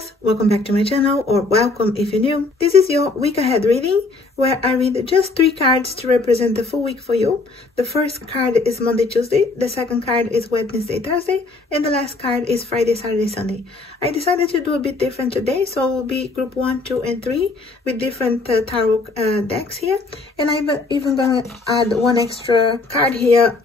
viewers, welcome back to my channel or welcome if you're new. This is your week ahead reading where I read just three cards to represent the full week for you. The first card is Monday, Tuesday, the second card is Wednesday, Thursday, and the last card is Friday, Saturday, Sunday. I decided to do a bit different today, so it will be group 1, 2, and 3 with different uh, tarot uh, decks here. And I'm even to add one extra card here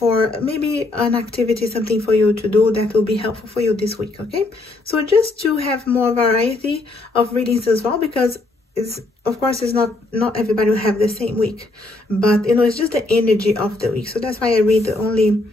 for maybe an activity, something for you to do that will be helpful for you this week, okay? So just to have more variety of readings as well, because it's, of course, it's not, not everybody will have the same week, but, you know, it's just the energy of the week. So that's why I read only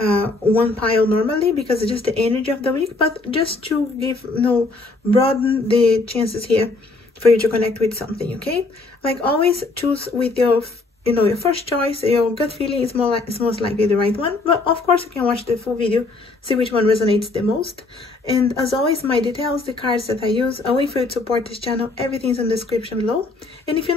uh, one pile normally because it's just the energy of the week, but just to give, you know, broaden the chances here for you to connect with something, okay? Like always choose with your you know your first choice your gut feeling is more like is most likely the right one. But of course you can watch the full video see which one resonates the most. And as always my details the cards that i use a way for you to support this channel everything's in the description below. And if you're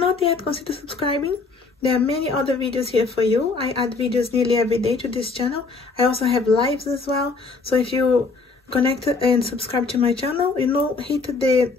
not yet consider subscribing. There are many other videos here for you. I add videos nearly every day to this channel. I also have lives as well. So if you connect and subscribe to my channel you know hit the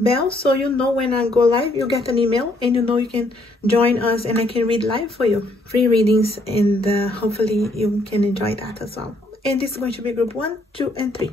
bell so you know when I go live you get an email and you know you can join us and I can read live for you. Free readings and uh, hopefully you can enjoy that as well. And this is going to be group one two and three.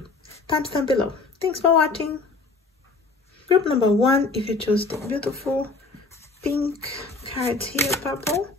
Timestamp below. Thanks for watching. Group number one if you choose the beautiful pink card here purple.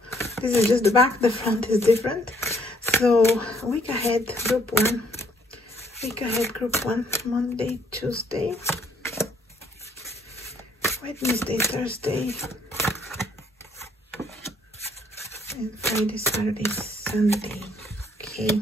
This is just the back the front is different. So week ahead group one. Week ahead group one monday tuesday Wednesday, Thursday, and Friday, Saturday, Sunday. Okay.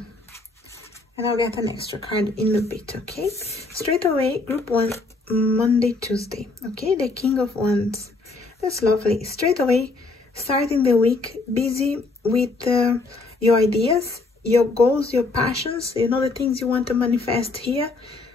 And I'll get an extra card in a bit, okay? Straight away, group one, Monday, Tuesday. Okay, the King of Wands. That's lovely. Straight away, starting the week, busy with uh, your ideas, your goals, your passions, you know, the things you want to manifest here.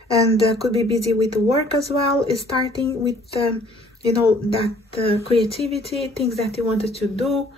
And uh, could be busy with work as well, starting with... Um, you know that uh, creativity things that you wanted to do.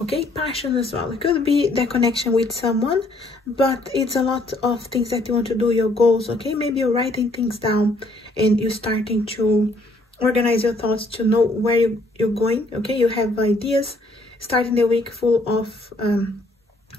Okay passion as well. It could be the connection with someone but it's a lot of things that you want to do your goals okay? Maybe you're writing things down and you're starting to organize your thoughts to know where you, you're going okay? You have ideas starting the week full of um,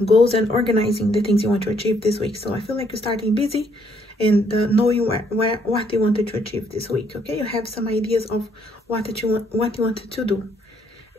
goals and organizing the things you want to achieve this week. So i feel like you're starting busy and uh, knowing where, where what you wanted to achieve this week okay? You have some ideas of what you want what you wanted to do.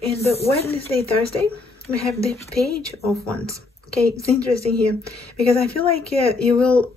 And the wednesday thursday we have the page of wands okay? It's interesting here because i feel like uh, you will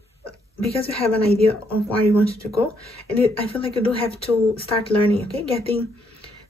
because you have an idea of where you wanted to go and it, i feel like you do have to start learning okay? Getting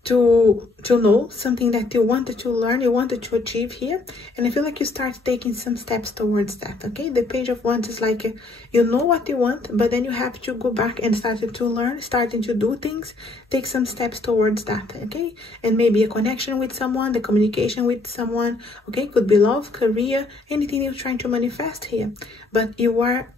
to to know something that you wanted to learn you wanted to achieve here. And i feel like you start taking some steps towards that okay? The page of wands is like you know what you want but then you have to go back and start to learn starting to do things take some steps towards that okay? And maybe a connection with someone the communication with someone okay? Could be love career anything you're trying to manifest here. But you are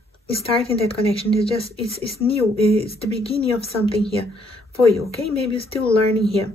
starting that connection. It's just it's, it's new. It's the beginning of something here for you okay? Maybe you're still learning here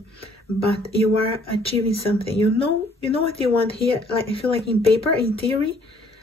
but you are achieving something. You know you know what you want here? Like i feel like in paper in theory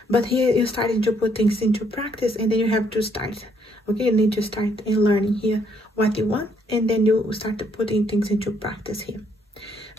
but here you're starting to put things into practice and then you have to start okay? You need to start in learning here what you want and then you start putting things into practice here.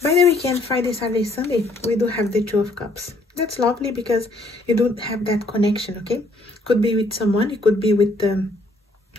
By the weekend friday saturday sunday we do have the two of cups that's lovely because you don't have that connection okay? Could be with someone it could be with um,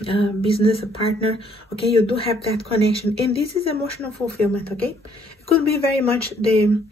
uh, business a partner okay? You do have that connection. And this is emotional fulfillment okay? It could be very much the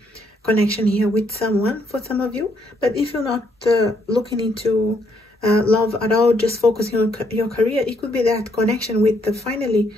connection here with someone for some of you but if you're not uh, looking into uh, love at all just focusing on your career it could be that connection with the finally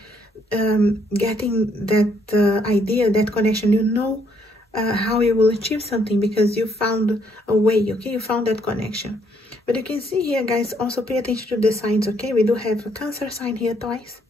um, getting that uh, idea that connection. You know uh, how you will achieve something because you found a way okay? You found that connection. But you can see here guys also pay attention to the signs okay? We do have a cancer sign here twice.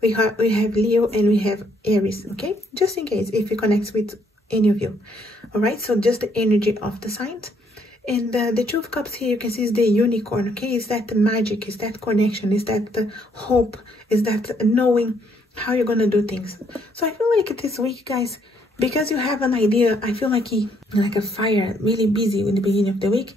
We have we have leo and we have aries okay? Just in case if it connects with any of you. All right so just the energy of the signs and uh, the two of cups here you can see is the unicorn okay? Is that magic? Is that connection? Is that the hope? Is that knowing how you're gonna do things? So i feel like this week guys because you have an idea i feel like you like a fire really busy in the beginning of the week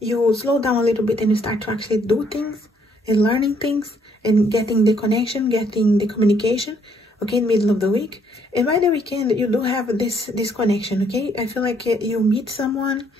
you slow down a little bit and you start to actually do things and learning things and getting the connection, getting the communication, okay, in middle of the week. And by the weekend, you do have this, this connection, okay? I feel like uh, you meet someone,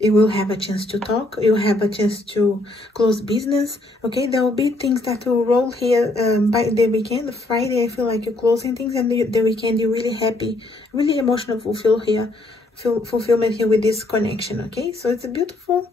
you will have a chance to talk you'll have a chance to close business okay? There will be things that will roll here um, by the weekend. Friday i feel like you're closing things and the, the weekend you're really happy really emotional fulfill here feel fulfillment here with this connection okay? So it's a beautiful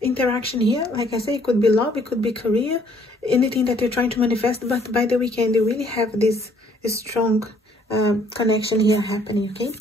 interaction here. Like i say it could be love it could be career anything that you're trying to manifest but by the weekend you really have this strong uh, connection here happening okay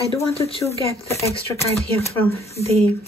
I do want to get the extra card here from the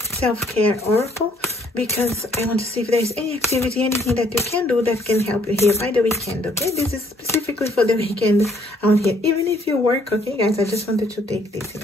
self-care oracle because I want to see if there's any activity, anything that you can do that can help you here by the weekend, okay? This is specifically for the weekend out here. Even if you work, okay, guys, I just wanted to take this.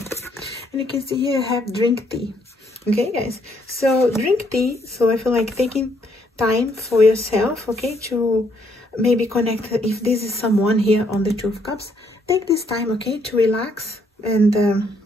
And you can see here I have drink tea, okay, guys? So drink tea, so I feel like taking time for yourself, okay, to maybe connect if this is someone here on the Two of Cups. Take this time, okay, to relax, and um,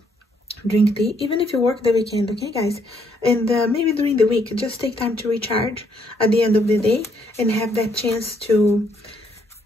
drink tea even if you work the weekend okay guys? And uh, maybe during the week just take time to recharge at the end of the day and have that chance to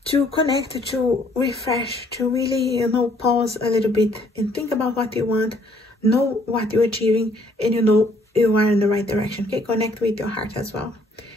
to connect to refresh to really you know pause a little bit and think about what you want know what you're achieving and you know you are in the right direction okay? Connect with your heart as well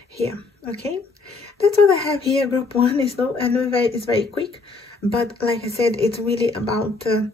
here okay? That's all i have here. Group one is no i know it's very quick but like i said it's really about uh,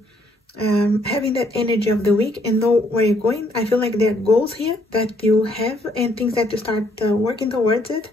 um, having that energy of the week and know where you're going. I feel like there are goals here that you have and things that you start uh, working towards it.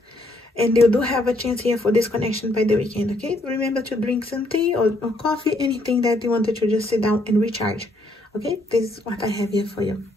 And you do have a chance here for this connection by the weekend, okay? Remember to drink some tea or, or coffee, anything that you wanted to just sit down and recharge, okay? This is what I have here for you.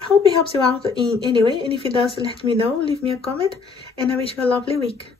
I hope it helps you out in any way. And if it does, let me know. Leave me a comment. And I wish you a lovely week.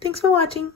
Thanks for watching.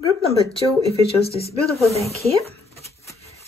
Group number two, if you chose this beautiful deck here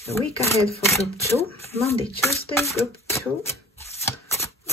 the week ahead for group two. Monday tuesday group two.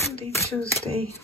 Monday tuesday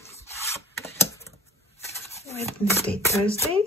wednesday thursday.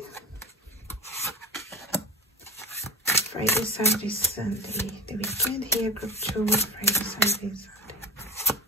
Friday saturday sunday. The weekend here group two friday saturday sunday.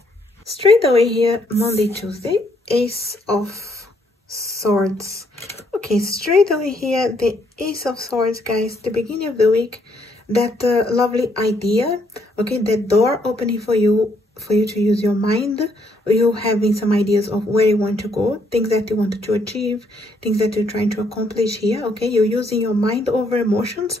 Straight away here monday tuesday ace of swords. Okay straight away here the ace of swords guys. The beginning of the week that uh, lovely idea okay that door opening for you for you to use your mind. You having some ideas of where you want to go things that you want to achieve things that you're trying to accomplish here okay? You're using your mind over emotions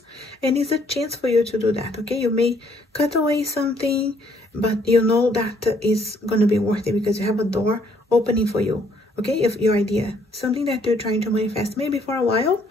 and it's a chance for you to do that okay? You may cut away something but you know that is going to be worth it because you have a door opening for you okay? If your idea something that you're trying to manifest maybe for a while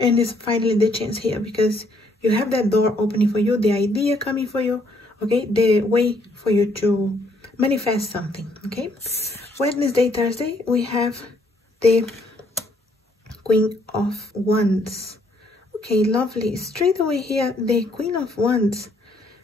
and it's finally the chance here because you have that door opening for you the idea coming for you okay? The way for you to manifest something okay? Wednesday thursday we have the queen of wands. Okay lovely. Straight away here the queen of wands.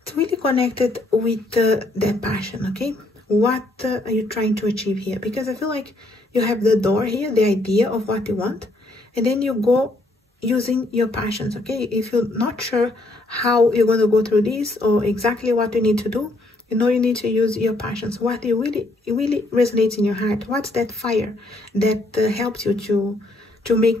It's really connected with uh, the passion okay? What uh, are you trying to achieve here? Because i feel like you have the door here the idea of what you want and then you go using your passions okay? If you're not sure how you're going to go through this or exactly what you need to do you know you need to use your passions. What you really really resonates in your heart what's that fire that uh, helps you to to make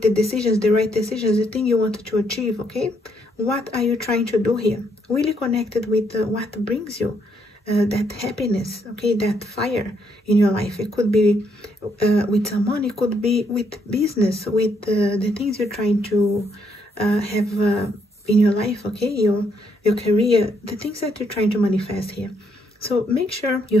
the decisions the right decisions the thing you wanted to achieve okay? What are you trying to do here? Really connected with uh, what brings you uh, that happiness okay that fire in your life. It could be uh, with someone it could be with business with uh, the things you're trying to uh, have uh, in your life okay your your career the things that you're trying to manifest here. So make sure you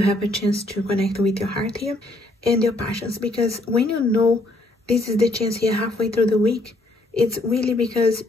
have a chance to connect with your heart here and your passions because when you know this is the chance here halfway through the week it's really because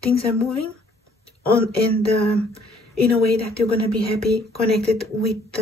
things are moving on and um, in a way that you're gonna be happy connected with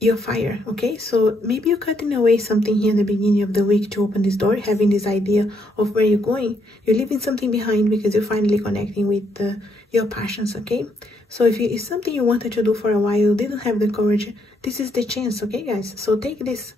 your fire okay? So maybe you're cutting away something here in the beginning of the week to open this door having this idea of where you're going. You're leaving something behind because you're finally connecting with uh, your passions okay? So if it's something you wanted to do for a while didn't have the courage this is the chance okay guys? So take this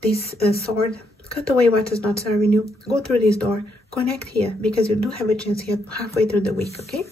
this uh, sword cut away what is not serving you go through this door connect here because you do have a chance here halfway through the week okay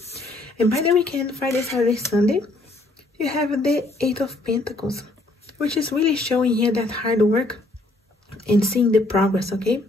and by the weekend, Friday, Saturday, Sunday, you have the Eight of Pentacles, which is really showing here that hard work and seeing the progress, okay?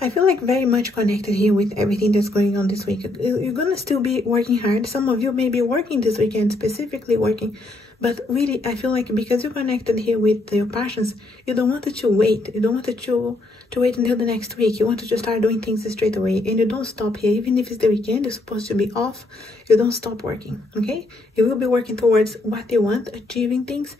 I feel like very much connected here with everything that's going on this week. You're gonna still be working hard. Some of you may be working this weekend, specifically working, but really, I feel like because you're connected here with your passions, you don't want to wait. You don't want to, to wait until the next week. You want to just start doing things straight away. And you don't stop here. Even if it's the weekend, you're supposed to be off. You don't stop working, okay? You will be working towards what you want, achieving things.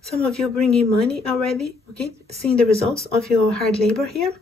Some of you bringing money already, okay? Seeing the results of your hard labor here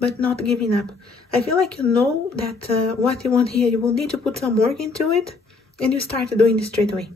but not giving up. I feel like you know that uh, what you want here, you will need to put some work into it and you start doing this straight away.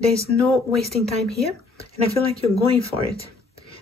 There's no wasting time here and I feel like you're going for it.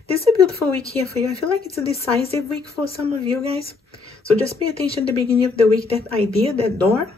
This is a beautiful week here for you. I feel like it's a decisive week for some of you guys. So just pay attention at the beginning of the week, that idea, that door,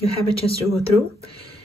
you have a chance to go through.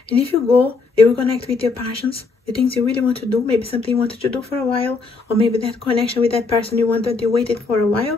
And if you go, it will connect with your passions, the things you really want to do, maybe something you wanted to do for a while, or maybe that connection with that person you wanted, you waited for a while.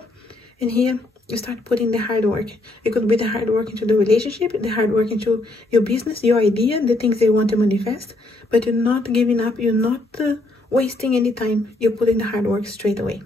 And here, you start putting the hard work. It could be the hard work into the relationship, the hard work into your business, your idea, the things you want to manifest. But you're not giving up. You're not uh, wasting any time. You're putting the hard work straight away.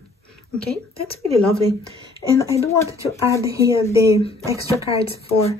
Okay, that's really lovely. And I do want to add here the extra cards for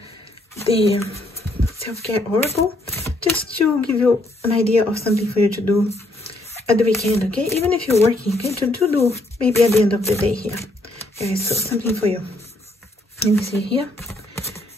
the self-care oracle just to give you an idea of something for you to do at the weekend okay even if you're working okay to, to do maybe at the end of the day here guys so something for you. Let me see here.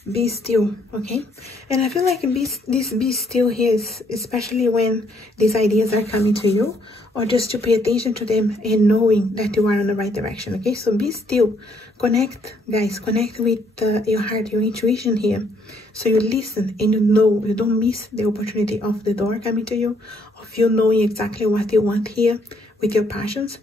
Be still okay? And i feel like be, this be still here is especially when these ideas are coming to you or just to pay attention to them and knowing that you are on the right direction okay? So be still. Connect guys connect with uh, your heart your intuition here. So you listen and you know. You don't miss the opportunity of the door coming to you of you knowing exactly what you want here with your passions.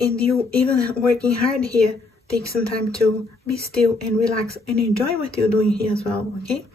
And you even working hard here take some time to be still and relax and enjoy what you're doing here as well okay?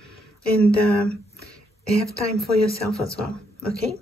And um, have time for yourself as well okay?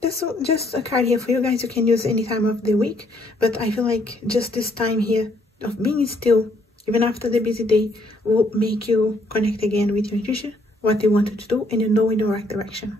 This just a card here for you guys. You can use any time of the week but i feel like just this time here of being still even after the busy day will make you connect again with your intuition what you wanted to do and you know in the right direction.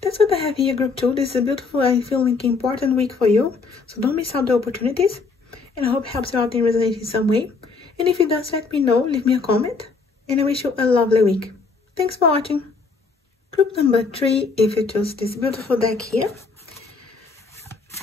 That's what i have here group two. This is a beautiful i feel like important week for you. So don't miss out the opportunities and I hope it helps you out and resonates in some way. And if it does, let me know, leave me a comment, and I wish you a lovely week. Thanks for watching. Group number three, if you chose this beautiful deck here,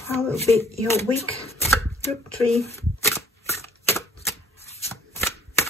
how will be your week? Group three.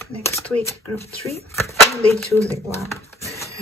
Next week, group three. Monday, Tuesday. Wow.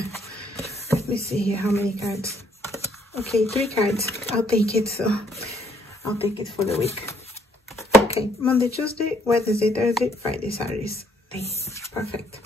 Let me see here how many cards. Okay, three cards. I'll take it. So I'll take it for the week. Okay, Monday, Tuesday, Wednesday, Thursday, Friday, Saturday, Sunday. Perfect.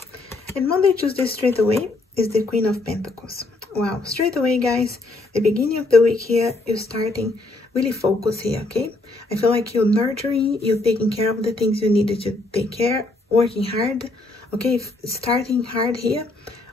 And Monday, Tuesday, straight away is the Queen of Pentacles. Wow, straight away, guys, the beginning of the week here, you're starting really focus here, okay? I feel like you're nurturing, you're taking care of the things you needed to take care, working hard, okay? Starting hard here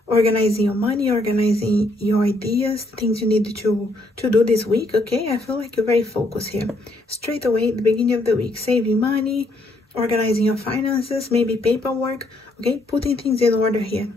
organizing your money, organizing your ideas, things you need to, to do this week, okay? I feel like you're very focused here. Straight away, the beginning of the week, saving money, organizing your finances, maybe paperwork, okay? Putting things in order here.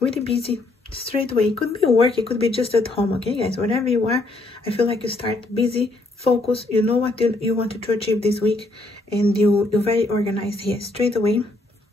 Really busy straight away. It could be work, it could be just at home, okay, guys? Whatever you are, I feel like you start busy, focus, you know what you, you wanted to achieve this week, and you, you're very organized here. Straight away,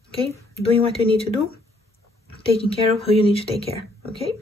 okay? Doing what you need to do taking care of who you need to take care okay?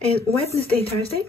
And wednesday thursday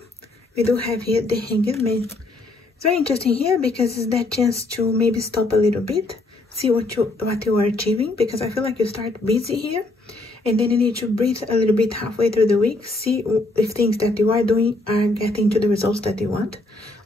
we do have here the hanged man. It's very interesting here because it's that chance to maybe stop a little bit see what you what you are achieving because i feel like you start busy here and then you need to breathe a little bit halfway through the week see if things that you are doing are getting to the results that you want.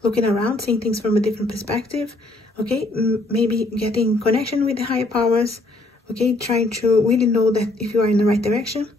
Looking around seeing things from a different perspective okay? Maybe getting connection with the higher powers okay trying to really know that if you are in the right direction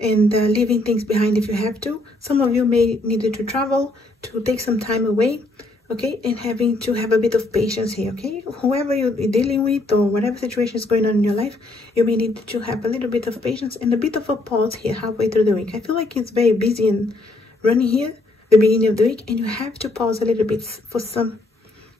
and uh, leaving things behind if you have to. Some of you may need to travel to take some time away okay and having to have a bit of patience here okay? Whoever you're dealing with or whatever situation is going on in your life you may need to have a little bit of patience and a bit of a pause here halfway through the week. I feel like it's very busy and running here the beginning of the week and you have to pause a little bit for some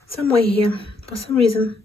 some way here for some reason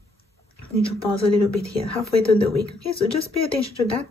need to pause a little bit here halfway through the week. Okay so just pay attention to that.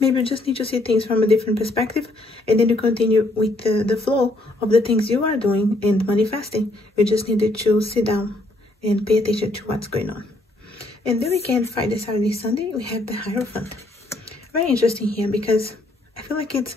Maybe you just need to see things from a different perspective and then you continue with the, the flow of the things you are doing and manifesting. You just need to sit down and pay attention to what's going on. And then we can friday saturday sunday we have the hierophant. Very interesting here because I feel like it's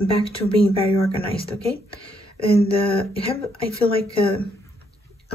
back to being very organized, okay? And uh, have, I feel like, uh,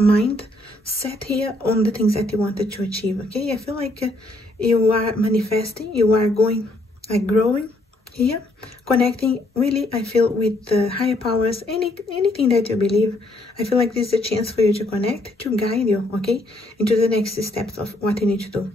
mind set here on the things that you wanted to achieve, okay? I feel like uh, you are manifesting, you are going, like, growing here, connecting really, I feel, with the higher powers, any anything that you believe. I feel like this is a chance for you to connect, to guide you, okay? Into the next steps of what you need to do.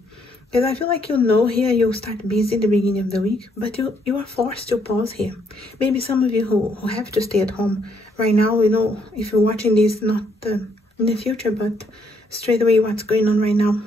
Because I feel like you know here you'll start busy the beginning of the week, but you you are forced to pause here. Maybe some of you who, who have to stay at home right now, you know, if you're watching this not uh, in the future, but straight away what's going on right now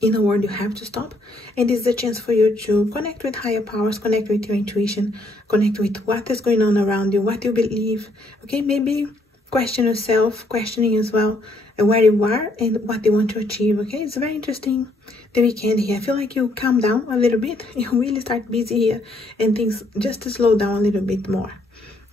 in the world, you have to stop. And this is a chance for you to connect with higher powers, connect with your intuition, connect with what is going on around you, what you believe. Okay, maybe question yourself, questioning as well uh, where you are and what you want to achieve. Okay, it's very interesting the weekend here. I feel like you calm down a little bit. You really start busy here and things just to slow down a little bit more.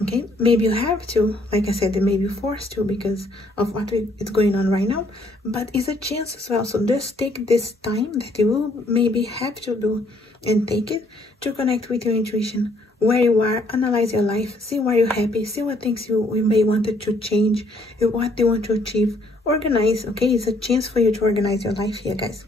Okay, maybe you have to, like I said, they may be forced to because of what is going on right now, but it's a chance as well. So just take this time that you will maybe have to do and take it to connect with your intuition where you are, analyze your life, see why you're happy, see what things you, you may wanted to change, what you want to achieve, organize, okay? It's a chance for you to organize your life here, guys.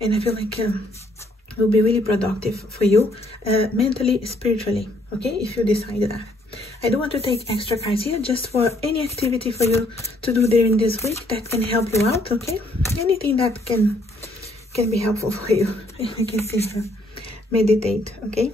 And I feel like um, it will be really productive for you, uh, mentally, spiritually, okay? If you decide that. I do want to take extra cards here just for any activity for you to do during this week that can help you out, okay? Anything that can can be helpful for you. I can see here. Meditate, okay?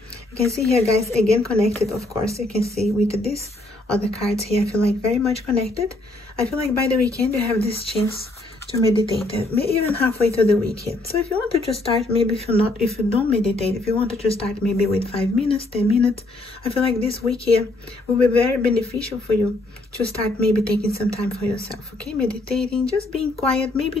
You can see here, guys, again connected, of course. You can see with this other cards here, I feel like very much connected. I feel like by the weekend, you have this chance to meditate even halfway through the week here. So if you wanted to just start maybe if you're not if you don't meditate if you wanted to start maybe with five minutes ten minutes i feel like this week here will be very beneficial for you to start maybe taking some time for yourself okay? Meditating just being quiet maybe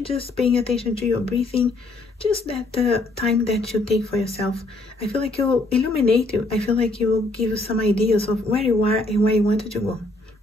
just paying attention to your breathing just that uh, time that you take for yourself. I feel like it will illuminate you. I feel like it will give you some ideas of where you are and where you wanted to go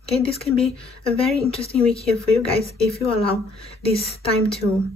okay this can be a very interesting week here for you guys if you allow this time to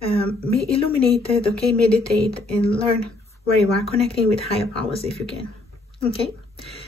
um, be illuminated okay meditate and learn where you are connecting with higher powers if you can okay?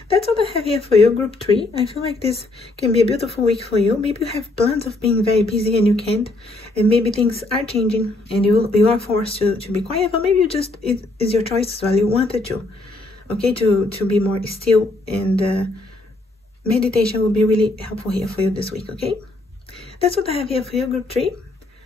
That's all i have here for you group three. I feel like this can be a beautiful week for you. Maybe you have plans of being very busy and you can't and maybe things are changing and you you are forced to, to be quiet or maybe you just it is your choice as well. You wanted to okay to to be more still and uh, meditation will be really helpful here for you this week, okay? That's what I have here for you, group three.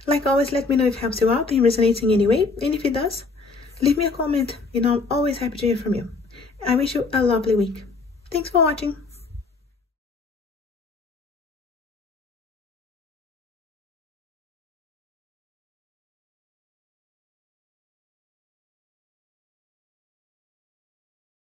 Like always, let me know if it helps you out and resonates in any way. And if it does, leave me a comment. You know, I'm always happy to hear from you. I wish you a lovely week. Thanks for watching.